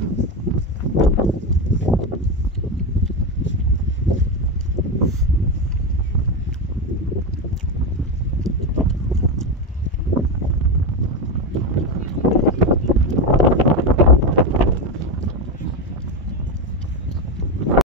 Oh.